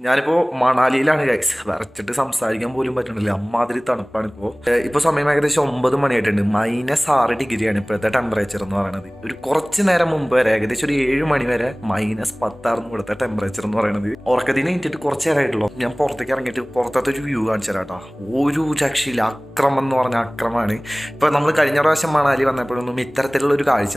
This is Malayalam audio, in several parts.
ഞാനിപ്പോൾ മണാലിയിലാണ് ഗൈസ് വരച്ചിട്ട് സംസാരിക്കാൻ പോലും പറ്റണില്ല. അമ്മാതിരി തണുപ്പാണ് ഇപ്പോ. ഇപ്പോൾ സമയം ഏകദേശം ഒമ്പത് മണിയായിട്ടുണ്ട്. മൈനസ് ആറ് ഡിഗ്രിയാണ് ഇപ്പോഴത്തെ ടെമ്പറേച്ചർ എന്ന് പറയുന്നത് ഒരു കുറച്ച് നേരം മുമ്പ് വരെ ഏകദേശം ഒരു ഏഴ് മണി വരെ മൈനസ് പത്താറുന്ന് ഇവിടുത്തെ ടെമ്പറേച്ചർ എന്ന് പറയുന്നത് ഉറക്കത്തിന് കഴിഞ്ഞിട്ട് കുറച്ച് നേരമായിട്ടുള്ളൂ. ഞാൻ പുറത്തേക്ക് ഇറങ്ങിയിട്ട് പുറത്തത്തെ ഒരു വ്യൂ കാണിച്ചു തരാട്ടോ ഒരു ചക്ഷിയില്ല അക്രമം എന്ന് പറഞ്ഞ അക്രമമാണ്. ഇപ്പോൾ നമ്മൾ കഴിഞ്ഞ പ്രാവശ്യം മണാലി വന്നപ്പോഴൊന്നും ഇത്തരത്തിലുള്ള ഒരു കാഴ്ച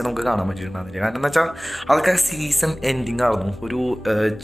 നമുക്ക് കാണാൻ പറ്റിയിട്ടുണ്ടായിരുന്നില്ല. കാരണം എന്താ വെച്ചാൽ അതൊക്കെ സീസൺ എൻഡിങ് ആയിരുന്നു. ഒരു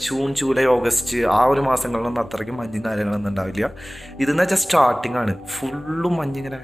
ജൂൺ ജൂലൈ ഓഗസ്റ്റ് ആ ഒരു മാസങ്ങളിലൊന്നും അത്രയ്ക്ക് മഞ്ഞും കാര്യങ്ങളൊന്നും ഉണ്ടാവില്ല. ഇതെന്ന് വെച്ചാൽ സ്റ്റാർട്ടിംഗ് ആണ്. ഫുള്ളും മഞ്ഞിങ്ങനെ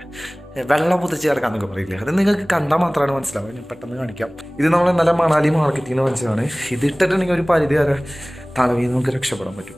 വെള്ളം പുതച്ച് കിടക്കാന്നൊക്കെ പറയില്ലേ? അത് നിങ്ങൾക്ക് കണ്ടാൽ മാത്രമാണ് മനസ്സിലാവുക. ഞാൻ പെട്ടെന്ന് കാണിക്കാം. ഇത് നമ്മൾ നല്ല മണാലി മാർക്കറ്റിൽ നിന്ന് മനസ്സിലാണ്. ഇത് ഇട്ടിട്ടുണ്ടെങ്കിൽ ഒരു പരിധി വരെ തലവിൽ നിന്ന് നമുക്ക് രക്ഷപ്പെടാൻ പറ്റും.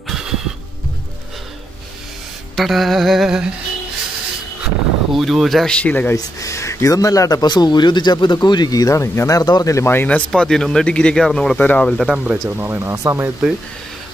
ഒരു രക്ഷയില്ല ഗൈസ് ഇതൊന്നല്ല കേട്ടോ അപ്പൊ സൂര്യ ഉദിച്ചപ്പോൾ ഇതൊക്കെ ഉരുക്കി ഇതാണ്. ഞാൻ നേരത്തെ പറഞ്ഞില്ലേ മൈനസ് പതിനൊന്ന് ഡിഗ്രി ഒക്കെ ആയിരുന്നു ഇവിടുത്തെ രാവിലത്തെ ടെമ്പറേച്ചർ എന്ന് പറയുന്നത്. ആ സമയത്ത്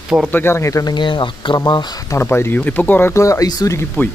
പുറത്തൊക്കെ ഇറങ്ങിയിട്ടുണ്ടെങ്കിൽ അക്രമ തണുപ്പായിരിക്കും. ഇപ്പൊ കുറേയൊക്കെ ഐസ് ഉരുകിപ്പോയി.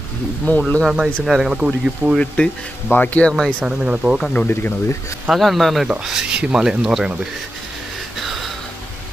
മുകളിൽ കാണുന്ന ഐസും കാര്യങ്ങളൊക്കെ ഉരുകിപ്പോയിട്ട് ബാക്കി വരുന്ന ഐസാണ് നിങ്ങളിപ്പോൾ കണ്ടുകൊണ്ടിരിക്കുന്നത്. ആ കണ്ണാണ് കേട്ടോ ഹിമാലയ എന്ന് പറയണത്.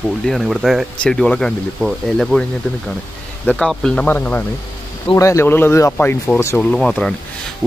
പൊള്ളിയാണ് ഇവിടുത്തെ ചെടികളൊക്കെ കണ്ടില്ല? ഇപ്പോൾ ഇല പൊഴിഞ്ഞിട്ട് നിൽക്കുകയാണ് ഇതൊക്കെ ആപ്പിളിന്റെ മരങ്ങളാണ്. ഇപ്പോൾ ഇവിടെ ഇലകളുള്ളത് ആ പൈൻ ഫോറസ്റ്റുകളിൽ മാത്രമാണ്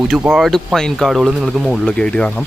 ഒരുപാട് പൈൻ കാടുകൾ നിങ്ങൾക്ക് മുകളിലൊക്കെ ആയിട്ട് കാണാം.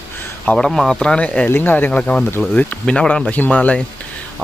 അവിടെ മാത്രമാണ് ഇലയും കാര്യങ്ങളൊക്കെ വന്നിട്ടുള്ളത്. പിന്നെ അവിടെ ഉണ്ട് ഹിമാലയൻ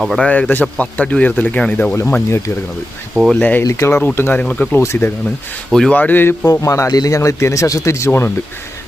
അവിടെ ഏകദേശം പത്തടി ഉയരത്തിലൊക്കെയാണ് ഇതേപോലെ മഞ്ഞ് കെട്ടി കിടക്കുന്നത് ഇപ്പോൾ ലേയിലേക്കുള്ള റൂട്ടും കാര്യങ്ങളൊക്കെ ക്ലോസ് ചെയ്തേക്കാണ്. ഒരുപാട് പേര് ഇപ്പോൾ മണാലിയിൽ ഞങ്ങൾ എത്തിയതിന് ശേഷം തിരിച്ചു പോകുന്നുണ്ട്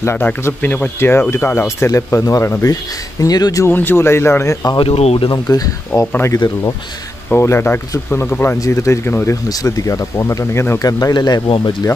ലഡാക്ക് ട്രിപ്പിന് പറ്റിയ ഒരു കാലാവസ്ഥയല്ല ഇപ്പോൾ എന്ന് പറയണത്. ഇനിയൊരു ജൂൺ ജൂലൈയിലാണ് ആ ഒരു റോഡ് നമുക്ക് ഓപ്പൺ ആക്കി തരുള്ളൂ. ഇപ്പോൾ ലഡാക്ക് ട്രിപ്പ് എന്നൊക്കെ പ്ലാൻ ചെയ്തിട്ട് ഒരു ഒന്ന് ശ്രദ്ധിക്കുക അപ്പോൾ വന്നിട്ടുണ്ടെങ്കിൽ നിങ്ങൾക്ക് എന്തായാലും പോകാൻ പറ്റില്ല.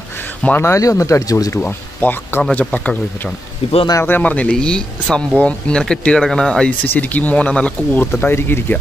മണാലി വന്നിട്ട് അടിച്ചു പൊളിച്ചിട്ട് പോകാം പക്കാന്ന് വെച്ചാൽ പക്ക കഴിഞ്ഞിട്ടാണ്. ഇപ്പോൾ നേരത്തെ ഞാൻ പറഞ്ഞില്ലേ ഈ സംഭവം ഇങ്ങനെ കെട്ടി കിടക്കണ ഐസ് ശരിക്കും മോനെ നല്ല കൂർത്തിട്ടായിരിക്കും ഇരിക്കുക.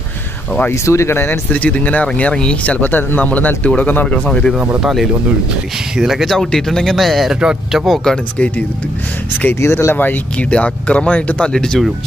ഐസ് ഉരുക്കണതിനനുസരിച്ച് ഇതിങ്ങനെ ഇറങ്ങി ഇറങ്ങി ചിലപ്പോൾ നമ്മൾ നിലത്തൂടെ ഒക്കെ നടക്കുന്ന സമയത്ത് ഇത് നമ്മുടെ തലയിൽ വന്ന് വീഴും ഇതിലൊക്കെ ചവിട്ടിയിട്ടുണ്ടെങ്കിൽ നേരെ ഒറ്റ പോക്കാണ് സ്കേറ്റ് ചെയ്തിട്ട്. സ്കേറ്റ് ചെയ്തിട്ടല്ല വഴിക്കിട്ട് അക്രമമായിട്ട് തല്ലിടിച്ച് വീഴും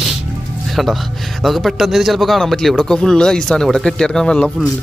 കണ്ടോ? നമുക്ക് പെട്ടെന്ന് ഇത് ചിലപ്പോൾ കാണാൻ പറ്റില്ല. ഇവിടെ ഒക്കെ ഫുള്ള് ഐസാണ് ഇവിടെ കെട്ടിയിറക്കണ വെള്ളം ഫുള്ള്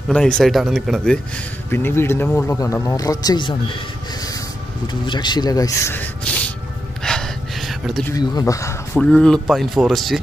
ഇങ്ങനെ ഐസായിട്ടാണ് നിൽക്കുന്നത് പിന്നെ വീടിന്റെ മുകളിലൊക്കെ കണ്ടോ? നിറച്ച് ഐസാണ് ഒരു രക്ഷയില്ല ഗൈസ് ഇവിടുത്തെ ഒരു വ്യൂ കണ്ടോ? ഫുള്ള് പൈൻ ഫോറസ്റ്റ്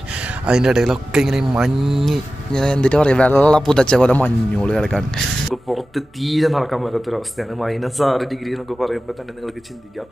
അതിന്റെ ഇടയിലൊക്കെ ഇങ്ങനെ മഞ്ഞ് ഇങ്ങനെ എന്തിട്ട് പറയുക വെള്ള പുതച്ച പോലെ മഞ്ഞോൾ കിടക്കാണ്. നമുക്ക് പുറത്ത് തീരെ നടക്കാൻ പറ്റാത്തൊരവസ്ഥയാണ്. മൈനസ് ആറ് ഡിഗ്രി എന്നൊക്കെ പറയുമ്പോൾ തന്നെ നിങ്ങൾക്ക് ചിന്തിക്കാം.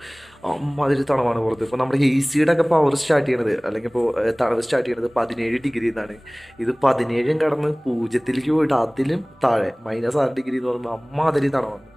അമ്മാതിരി തണവാണ് പുറത്ത്. ഇപ്പോൾ നമ്മുടെ എ സിയുടെ ഒക്കെ പവർ സ്റ്റാർട്ട് ചെയ്യണത് അല്ലെങ്കിൽ ഇപ്പോൾ തണവ് സ്റ്റാർട്ട് ചെയ്യണത് പതിനേഴ് ഡിഗ്രി എന്നാണ്. ഇത് പതിനേഴും കടന്ന് പൂജ്യത്തിലേക്ക് പോയിട്ട് അതിലും താഴെ മൈനസ് ആറ് ഡിഗ്രി എന്ന് പറയുമ്പോൾ അമ്മാതിരി തണവാണ്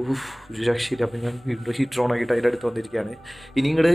ഊഹ്, ഒരു അപ്പം ഞാൻ വീണ്ടും ഹീറ്റർ ഓൺ ആക്കിയിട്ട് അതിന്റെ അടുത്ത് വന്നിരിക്കുകയാണ്. ഇനി ഇങ്ങോട്ട്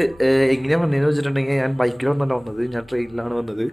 എങ്ങനെയാണ് വന്നതെന്ന് വെച്ചിട്ടുണ്ടെങ്കിൽ ഞാൻ ബൈക്കിലൊന്നല്ല വന്നത്. ഞാൻ ട്രെയിനിലാണ് വന്നത്.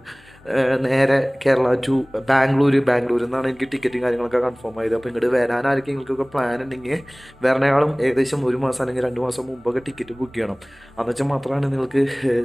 നേരെ കേരള ടു ബാംഗ്ലൂർ ബാംഗ്ലൂരിൽ നിന്നാണ് എനിക്ക് ടിക്കറ്റും കാര്യങ്ങളൊക്കെ കൺഫേം ആയത്. അപ്പോൾ ഇങ്ങോട്ട് വരാൻ നിങ്ങൾക്കൊക്കെ പ്ലാൻ ഉണ്ടെങ്കിൽ വരണേക്കാളും ഏകദേശം ഒരു മാസം അല്ലെങ്കിൽ രണ്ട് മാസം മുമ്പൊക്കെ ടിക്കറ്റ് ബുക്ക് ചെയ്യണം. അന്നുവെച്ചാൽ മാത്രമാണ് നിങ്ങൾക്ക്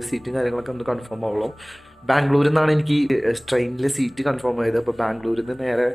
സീറ്റും കാര്യങ്ങളൊക്കെ ഒന്ന് കൺഫേം ആവുള്ളൂ. ബാംഗ്ലൂരിൽ നിന്നാണ് എനിക്ക് ട്രെയിനിലെ സീറ്റ് കൺഫേം ആയത്. അപ്പോൾ ബാംഗ്ലൂരിൽ നിന്ന് നേരെ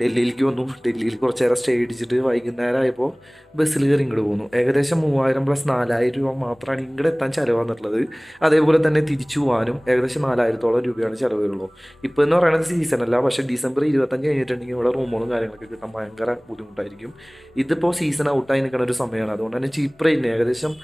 ഡൽഹിയിലേക്ക് വന്നു. ഡൽഹിയിൽ കുറച്ച് നേരം സ്റ്റേ അടിച്ചിട്ട് വൈകുന്നേരം ആയപ്പോൾ ബസ്സിൽ കയറി ഇങ്ങോട്ട് പോകുന്നു ഏകദേശം മൂവായിരം പ്ലസ് നാലായിരം രൂപ മാത്രമാണ് ഇങ്ങോട്ട് എത്താൻ ചിലവ് വന്നിട്ടുള്ളത്. അതേപോലെ തന്നെ തിരിച്ചു പോകാനും ഏകദേശം നാലായിരത്തോളം രൂപയാണ് ചിലവ് വരുള്ളൂ. ഇപ്പോൾ എന്ന് പറയുന്നത് സീസൺ അല്ല. പക്ഷേ ഡിസംബർ ഇരുപത്തഞ്ച് കഴിഞ്ഞിട്ടുണ്ടെങ്കിൽ ഇവിടെ റൂമുകളും കാര്യങ്ങളൊക്കെ കിട്ടാൻ ഭയങ്കര ബുദ്ധിമുട്ടായിരിക്കും. ഇതിപ്പോൾ സീസൺ ഔട്ടായി നിൽക്കുന്ന ഒരു സമയമാണ് അതുകൊണ്ട് തന്നെ ചീപ്പ് റേറ്റിന് ഏകദേശം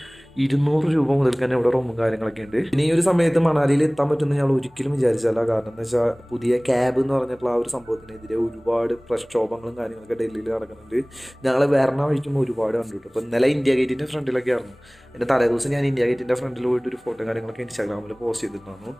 ഇരുന്നൂറ് രൂപ മുതൽ തന്നെ ഇവിടെ റൂമും കാര്യങ്ങളൊക്കെ ഉണ്ട്. ഇനി ഒരു സമയത്ത് മണാലിയിൽ എത്താൻ പറ്റുമെന്ന് ഞങ്ങൾ ഒരിക്കലും വിചാരിച്ചല്ല കാരണം എന്ന് വെച്ചാൽ പുതിയ ക്യാബ് എന്ന് പറഞ്ഞിട്ടുള്ള ആ ഒരു സംഭവത്തിനെതിരെ ഒരുപാട് പ്രക്ഷോഭങ്ങളും കാര്യങ്ങളൊക്കെ ഡൽഹിയിൽ നടക്കുന്നുണ്ട്. ഞങ്ങൾ വരണ വഴിക്കുമ്പോൾ ഒരുപാട് കണ്ടിട്ടു അപ്പോൾ ഇന്നലെ ഇന്ത്യ ഗേറ്റിന്റെ ഫ്രണ്ടിലൊക്കെ ആയിരുന്നു. എന്റെ തലേദിവസം ഞാൻ ഇന്ത്യ ഗേറ്റിന്റെ ഫ്രണ്ടിൽ പോയിട്ട് ഒരു ഫോട്ടോ കാര്യങ്ങളൊക്കെ ഇൻസ്റ്റാഗ്രാമിൽ പോസ്റ്റ് ചെയ്തിട്ടുണ്ടായിരുന്നു.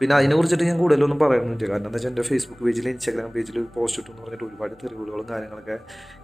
പിന്നെ അതിനെ കുറിച്ചിട്ട് ഞാൻ കൂടുതലൊന്നും പറയുന്നില്ല. കാരണം എന്താ വെച്ചാൽ എന്റെ ഫേസ്ബുക്ക് പേജിൽ ഇൻസ്റ്റാഗ്രാം ഒരു പോസ്റ്റ് ഇട്ടു എന്ന് പറഞ്ഞിട്ട് ഒരുപാട് തെറിവുകളും കാര്യങ്ങളൊക്കെ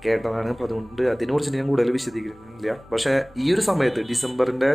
കേട്ടതാണ്. അപ്പോൾ അതുകൊണ്ട് അതിനെ കുറിച്ചിട്ട് ഞാൻ കൂടുതൽ വിശദീകരിക്കുന്നില്ല. പക്ഷേ ഈ ഒരു സമയത്ത് ഡിസംബറിന്റെ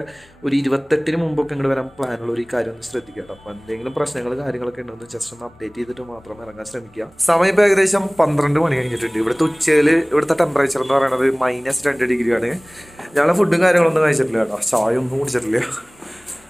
ഒരു ഇരുപത്തെട്ടിന് മുമ്പൊക്കെ ഇങ്ങോട്ട് വരാൻ പ്ലാനുള്ള ഒരു കാര്യം ഒന്ന് ശ്രദ്ധിക്കുക കേട്ടോ. എന്തെങ്കിലും പ്രശ്നങ്ങൾ കാര്യങ്ങളൊക്കെ ഉണ്ടെന്ന് ജസ്റ്റ് ഒന്ന് അപ്ഡേറ്റ് ചെയ്തിട്ട് മാത്രം ഇറങ്ങാൻ ശ്രമിക്കുക. സമയം ഇപ്പോൾ ഏകദേശം പന്ത്രണ്ട് മണി കഴിഞ്ഞിട്ടുണ്ട്. ഇവിടുത്തെ ഉച്ചയിൽ ഇവിടുത്തെ ടെമ്പറേച്ചർ എന്ന് പറയുന്നത് മൈനസ് രണ്ട് ഡിഗ്രിയാണ് ഞങ്ങളെ ഫുഡും കാര്യങ്ങളൊന്നും കഴിച്ചിട്ടില്ല കേട്ടോ. ചായ ഒന്നും കുടിച്ചിട്ടില്ല.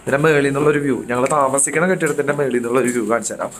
ഇതിന്റെ മേളിൽ നിന്നുള്ളൊരു വ്യൂ ഞങ്ങൾ താമസിക്കുന്ന കെട്ടിടത്തിന്റെ മേളിൽ നിന്നുള്ള ഒരു വ്യൂ കാണിച്ചു തരാം.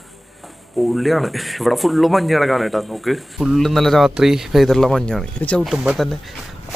പുള്ളിയാണ്. ഇവിടെ ഫുള്ള് മഞ്ഞ് കിടക്കാണ് നോക്ക്. ഫുള്ള് നല്ല രാത്രി പെയ്തുള്ള മഞ്ഞാണ്. ഇത് ചവിട്ടുമ്പോൾ തന്നെ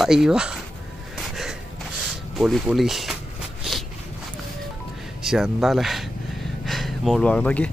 അയ്യോ. പൊളി പക്ഷെ എന്താല്ലേ മോൾ ഭാഗം നോക്കി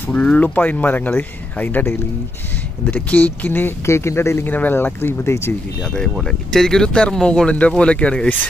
ഫുള്ള് പൈൻ മരങ്ങൾ അതിന്റെ ഇടയിൽ. എന്നിട്ട് കേക്കിന് കേക്കിന്റെ ഇടയിൽ ഇങ്ങനെ വെള്ള ക്രീം തേച്ചിരിക്കില്ല അതേപോലെ. ശരിക്കും ഒരു തെർമോകോളിന്റെ പോലെയൊക്കെയാണ് കൈസ്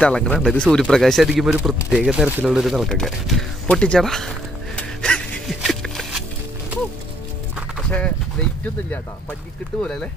തിളങ്ങണുണ്ട് ഇത് സൂര്യപ്രകാശം അടിക്കുമ്പോൾ ഒരു പ്രത്യേക തരത്തിലുള്ളൊരു തിളക്കൊക്കെ. പൊട്ടിച്ചാടാ. പക്ഷേ വെയിറ്റ് ഒന്നും ഇല്ല കേട്ടോ പഞ്ഞിക്കിട്ട് പോലെ അല്ലേ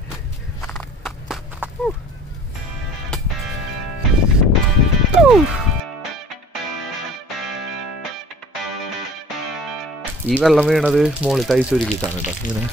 ഈ വെള്ളം വീണത് മുകളിലത്തെ ഐസ് ഉരുക്കിയിട്ടാണ് കേട്ടോ. ഇങ്ങനെ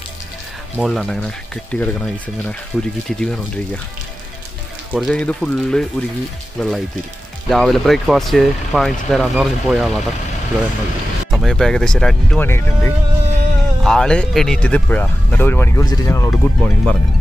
മുകളിലാണ് ഇങ്ങനെ കെട്ടിക്കിടക്കണ ഐസ് ഇങ്ങനെ ഉരുക്കിച്ചിട്ട് വീണുകൊണ്ടിരിക്കുക കുറച്ച് കഴിഞ്ഞ് ഇത് ഫുള്ള് ഉരുകി വെള്ളമായി തീരും. രാവിലെ ബ്രേക്ക്ഫാസ്റ്റ് വാങ്ങിച്ചു തരാമെന്ന് പറഞ്ഞ് പോയാളാട്ടോ സമയം ഇപ്പോൾ ഏകദേശം രണ്ട് മണിയായിട്ടുണ്ട്. ആൾ എണീറ്റത് ഇപ്പോഴാണ് എന്നിട്ട് ഒരു മണിക്ക് വിളിച്ചിട്ട് ഞങ്ങളോട് ഗുഡ് മോർണിംഗ് പറഞ്ഞു.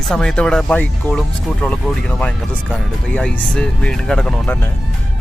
ഈ സമയത്ത് ഇവിടെ ബൈക്കുകളും സ്കൂട്ടറുകളൊക്കെ ഓടിക്കണം ഭയങ്കര റിസ്ക്കാണ് ഇപ്പൊ ഈ ഐസ് വീണ് കിടക്കണോണ്ട് തന്നെ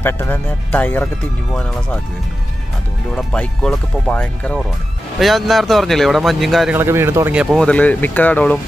പെട്ടെന്ന് തന്നെ ടയറൊക്കെ തിരിഞ്ഞു പോകാനുള്ള സാധ്യതയുണ്ട് അതുകൊണ്ട് ഇവിടെ ബൈക്കുകളൊക്കെ ഇപ്പോൾ ഭയങ്കര കുറവാണ്. ഞാൻ നേരത്തെ പറഞ്ഞില്ലേ ഇവിടെ മഞ്ഞും കാര്യങ്ങളൊക്കെ വീണ് തുടങ്ങിയപ്പോൾ മുതൽ മിക്ക കടകളും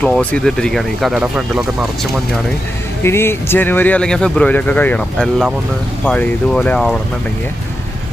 ക്ലോസ് ചെയ്തിട്ടിരിക്കുകയാണ്. ഈ കടയുടെ ഫ്രണ്ടിലൊക്കെ നിറച്ച് മഞ്ഞാണ്. ഇനി ജനുവരി അല്ലെങ്കിൽ ഫെബ്രുവരി ഒക്കെ കഴിയണം. എല്ലാം ഒന്ന് പഴയതുപോലെ ആവണം എന്നുണ്ടെങ്കിൽ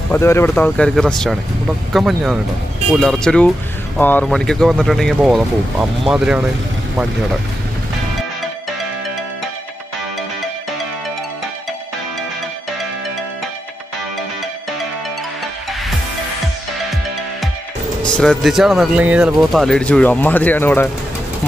അപ്പോൾ അതുവരെ ഇവിടുത്തെ ആൾക്കാർക്ക് റെസ്റ്റാണ് ഇവിടെ ഒക്കെ മഞ്ഞാണ് കേട്ടോ. പുലർച്ചൊരു ആറു മണിക്കൊക്കെ വന്നിട്ടുണ്ടെങ്കിൽ ബോധം പോകും അമ്മാതിരിയാണ് മഞ്ഞയുടെ ശ്രദ്ധിച്ച് നടന്നിട്ടില്ലെങ്കിൽ ചിലപ്പോൾ തലയിടിച്ച് വീഴും. അമ്മാതിരിയാണ് ഇവിടെ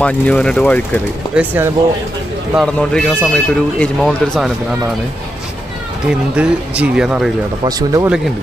മഞ്ഞ് വന്നിട്ട് വഴുക്കൽ. വേസ് ഞാനിപ്പോൾ നടന്നുകൊണ്ടിരിക്കുന്ന സമയത്ത് ഒരു എരുമ പോലത്തെ ഒരു സാധനത്തിനാണ് എന്ത് ജീവിയാന്ന് അറിയില്ല കേട്ടോ. പശുവിന്റെ പോലെയൊക്കെ ഉണ്ട്.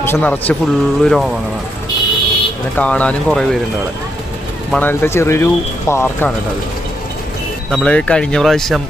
പക്ഷെ നിറച്ച് ഫുള്ള് രോമങ്ങളാണ്. പിന്നെ കാണാനും കുറേ പേരുണ്ട് അവിടെ. മണാലിത്തെ ചെറിയൊരു പാർക്കാണ് അത്. നമ്മൾ കഴിഞ്ഞ പ്രാവശ്യം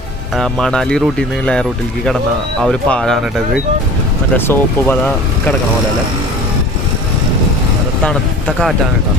മണാലി റൂട്ടിൽ നിന്ന് ലയ റൂട്ടിലേക്ക് കിടന്ന ആ ഒരു പാലാണ് കേട്ടത് മറ്റേ സോപ്പ് പത കിടക്കണ പോലെ അല്ലേ? തണുത്ത കാറ്റാണ് കേട്ടോ.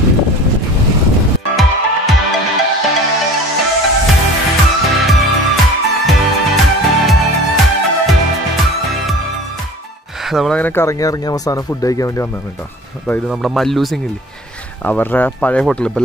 നമ്മളങ്ങനെ കറങ്ങി ഇറങ്ങി അവസാനം ഫുഡ് കഴിക്കാൻ വേണ്ടി വന്നതാണ് കേട്ടോ. അതായത് നമ്മുടെ മല്ലു സിംഗ് ഇല്ലേ? അവരുടെ പഴയ ഹോട്ടൽ ഇപ്പോൾ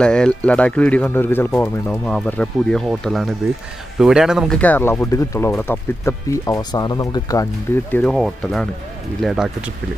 ലഡാക്ക് വീഡിയോ കണ്ടവർക്ക് ചിലപ്പോൾ ഓർമ്മയുണ്ടാവും. അവരുടെ പുതിയ ഹോട്ടലാണിത് ഇപ്പോൾ ഇവിടെയാണെങ്കിൽ നമുക്ക് കേരള ഫുഡ് കിട്ടുള്ളൂ. അവിടെ തപ്പി തപ്പി അവസാനം നമുക്ക് കണ്ടു കിട്ടിയ ഒരു ഹോട്ടലാണ് ഈ ലഡാക്ക് ട്രിപ്പിൽ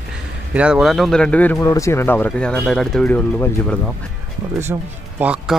പിന്നെ അതുപോലെ തന്നെ ഒന്ന് രണ്ട് പേരും കൂടെ ചെയ്യുന്നുണ്ട്. അവരൊക്കെ ഞാൻ എന്തായാലും അടുത്ത വീഡിയോകളിൽ പരിചയപ്പെടുത്താം. അത്യാവശ്യം പക്ക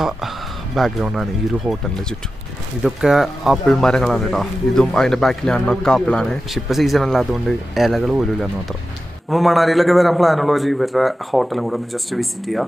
ബാക്ക്ഗ്രൗണ്ടാണ് ഈ ഒരു ഹോട്ടലിന്റെ ചുറ്റും. ഇതൊക്കെ ആപ്പിൾ മരങ്ങളാണ് കേട്ടോ. ഇതും അതിന്റെ ബാക്കിലാണൊക്കെ ആപ്പിളാണ് പക്ഷെ ഇപ്പോൾ സീസൺ അല്ലാത്തതുകൊണ്ട് ഇലകൾ പോലും ഇല്ല എന്ന് മാത്രം. അപ്പോൾ മണാലിയിലൊക്കെ വരാൻ പ്ലാനുള്ളവർ ഇവരുടെ ഹോട്ടലും കൂടെ ഒന്ന് ജസ്റ്റ് വിസിറ്റ് ചെയ്യുക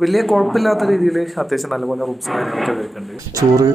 വലിയ കുഴപ്പമില്ലാത്ത രീതിയിൽ അത്യാവശ്യം നല്ലപോലെ റൂംസ് കാര്യങ്ങളൊക്കെ വരുന്നുണ്ട് ചോറ്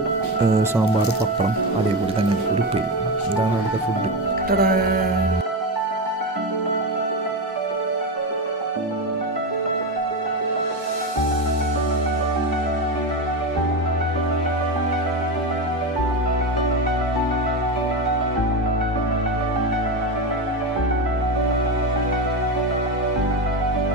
സാമ്പാർ പപ്പടം അതേപോലെ തന്നെ. ഒരു പേര് ഇതാണ് അവിടുത്തെ ഫുഡ്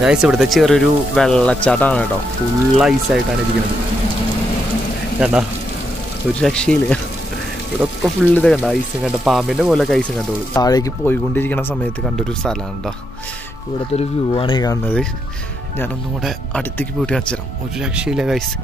ഗൈസ് ഇവിടുത്തെ ചെറിയൊരു വെള്ളച്ചാട്ടമാണ് കേട്ടോ. ഫുൾ ഐസ് ഐസായിട്ടാണ് ഇരിക്കുന്നത്. കണ്ടോ? ഒരു രക്ഷയില്ല. ഇവിടൊക്കെ ഫുള്ള് ഇത് കണ്ട? ഐസും കണ്ട? പാമ്പിന്റെ പോലൊക്കെ ഐസും കണ്ടോളൂ താഴേക്ക് പോയിക്കൊണ്ടിരിക്കുന്ന സമയത്ത് കണ്ടൊരു സ്ഥലമാണ് കേട്ടോ. ഇവിടുത്തെ ഒരു വ്യൂ ആണ് ഈ കാണുന്നത്. ഞാനൊന്നുകൂടെ അടുത്തേക്ക് പോയിട്ട് കാണിച്ചുതരാം ഒരു രക്ഷയില്ല ഗൈസ്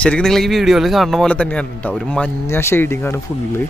ശരിക്കും നിങ്ങൾ ഈ വീഡിയോയിൽ കാണുന്ന പോലെ തന്നെയാണ് കേട്ടോ. ഒരു മഞ്ഞ ഷെയ്ഡിങ് ആണ് ഫുള്ള്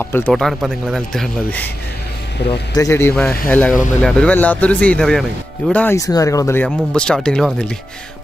ആപ്പിൾ തോട്ടാണ് ഇപ്പം നിങ്ങൾ നിലത്ത് കാണുന്നത്. ഒരൊറ്റ ചെടിയുമേ ഇലകളൊന്നും ഇല്ലാണ്ട്. ഒരു വല്ലാത്തൊരു സീനറിയാണ് ഇവിടെ ഐസും കാര്യങ്ങളൊന്നുമില്ല ഞാൻ മുമ്പ് സ്റ്റാർട്ടിങ്ങിൽ പറഞ്ഞില്ലേ?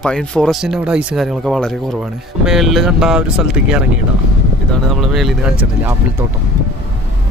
പൈൻ ഫോറസ്റ്റിന്റെ അവിടെ ഐസും കാര്യങ്ങളൊക്കെ വളരെ കുറവാണ്. മേളിൽ കണ്ട ആ ഒരു സ്ഥലത്തേക്ക് ഇറങ്ങിയിടാം. ഇതാണ് നമ്മൾ മേളിൽ നിന്ന് കാണിച്ചില്ല ആപ്പിൾ തോട്ടം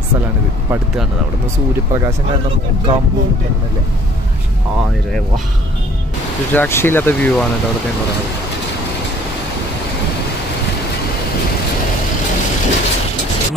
സ്ഥലമാണിത് പടുത്ത് കണ്ടത് അവിടെ നിന്ന് സൂര്യപ്രകാശം കാരണം വാ. രക്ഷയില്ലാത്ത വ്യൂ ആണ് കേട്ടോ അവിടുത്തെ പറയുന്നത്.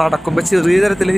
നടക്കുമ്പോൾ ചെറിയ തരത്തിൽ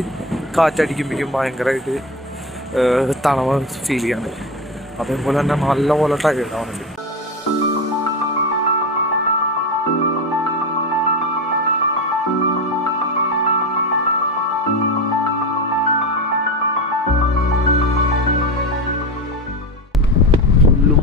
കാറ്റടിക്കുമ്പോഴേക്കും ഭയങ്കരമായിട്ട് തണവ് ഫീൽ ചെയ്യാണ്. അതേപോലെ തന്നെ നല്ലപോലെ ടയേർഡ് ആവുന്നുണ്ട്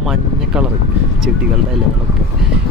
മഞ്ഞ കളർ ചെടികളുടെ ഇലകളൊക്കെ.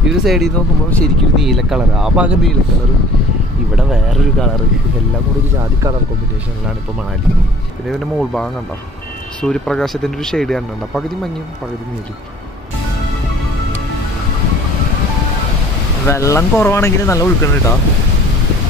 ഈ ഒരു സൈഡിൽ നോക്കുമ്പോൾ ശരിക്കും നീല കളർ ആ ഭാഗം നീല കളർ ഇവിടെ വേറൊരു കളർ എല്ലാം കൂടി ഒരു ജാതി കളർ കോമ്പിനേഷനിലാണ് ഇപ്പോൾ മണാലി. പിന്നെ ഇതിന്റെ മുകൾ ഭാഗം കണ്ടോ? സൂര്യപ്രകാശത്തിന്റെ ഒരു ഷെയ്ഡ് കണ്ടോ പകുതി മഞ്ഞയും പകുതി നീലും വെള്ളം കുറവാണെങ്കിൽ നല്ല ഒഴുക്കണം കേട്ടോ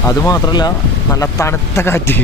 അത് മാത്രമല്ല നല്ല തണുത്ത കാറ്റ്.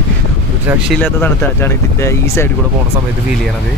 ഒരു രക്ഷയില്ലാത്ത തണുത്താറ്റാണ് ഇതിന്റെ ഈ സൈഡിൽ കൂടെ പോകുന്ന സമയത്ത് ഫീൽ ചെയ്യണത്.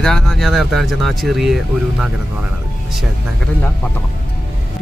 ഇതാണ് ഞാൻ നേരത്തെ കാണിച്ചത് ആ ചെറിയ ഒരു നഗരം എന്ന് പറയുന്നത്. പക്ഷേ നഗരമില്ല പട്ടണം.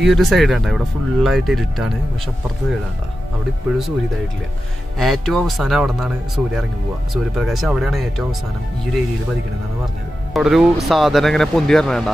ഈ ഒരു സൈഡ് കണ്ട ഇവിടെ ഫുള്ളായിട്ട് ഇരുട്ടാണ് പക്ഷെ അപ്പുറത്തെ സൈഡ് അവിടെ ഇപ്പോഴും സൂര്യ ഇതായിട്ടില്ല. ഏറ്റവും അവസാനം അവിടെ നിന്നാണ് സൂര്യ ഇറങ്ങി പോവുക സൂര്യപ്രകാശം അവിടെയാണ് ഏറ്റവും അവസാനം ഈ ഒരു ഏരിയയിൽ പതിക്കണമെന്നാണ് പറഞ്ഞത്. അവിടെ ഒരു സാധനം ഇങ്ങനെ പൊന്തി വരണേണ്ട.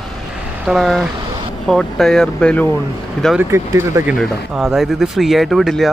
ഹോട്ട് എയർ ബലൂൺ ഇതവർ കെട്ടിയിട്ടൊക്കെ ഉണ്ട് കേട്ടോ. അതായത് ഇത് ഫ്രീ ആയിട്ട് വിടില്ല.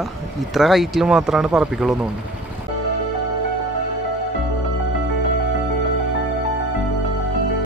ഇത്ര ഹൈറ്റിൽ മാത്രമാണ് പറപ്പിക്കുള്ളൂ തോന്നുന്നു.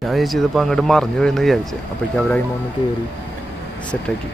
ഞാൻ വിചാരിച്ചതിപ്പോൾ അങ്ങോട്ട് മറിഞ്ഞു വീഴുന്നു വിചാരിച്ചത് അപ്പോഴേക്കും അവരായി ഒന്ന് കയറി സെറ്റാക്കി.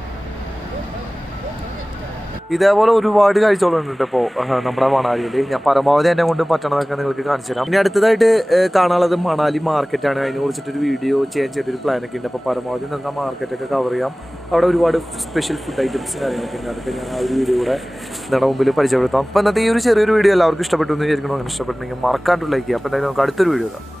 ഇതേപോലെ ഒരുപാട് കാഴ്ചകളുണ്ട് ഇപ്പോൾ നമ്മുടെ മണാലിയിൽ ഞാൻ പരമാവധി എന്നെ കൊണ്ട് പറ്റണതൊക്കെ നിങ്ങൾക്ക് കാണിച്ചു തരാം ഇനി അടുത്തതായിട്ട് കാണാനുള്ളത് മണാലി മാർക്കറ്റാണ് അതിനെ കുറിച്ചിട്ടൊരു വീഡിയോ ചെയ്യാൻ ചെയ്തൊരു പ്ലാനൊക്കെ ഉണ്ട്. അപ്പോൾ പരമാവധി നിങ്ങൾക്ക് ആ മാർക്കറ്റൊക്കെ കവർ ചെയ്യാം. അവിടെ ഒരുപാട് സ്പെഷ്യൽ ഫുഡ് ഐറ്റംസ് കാര്യങ്ങളൊക്കെ ഉണ്ട്. അതൊക്കെ ഞാൻ ആ ഒരു വീഡിയോ കൂടെ നിങ്ങളുടെ മുമ്പിൽ പരിചയപ്പെടുത്താം. അപ്പോൾ ഇന്നത്തെ ഈ ഒരു ചെറിയൊരു വീഡിയോ എല്ലാവർക്കും ഇഷ്ടപ്പെട്ടു എന്ന് വിചാരിക്കണം അങ്ങനെ ഇഷ്ടപ്പെട്ടുണ്ടെങ്കിൽ മറക്കാണ്ട് ലൈക്ക് ചെയ്യാം. അപ്പോൾ എന്തായാലും നമുക്ക് അടുത്തൊരു വീഡിയോ കാണാം.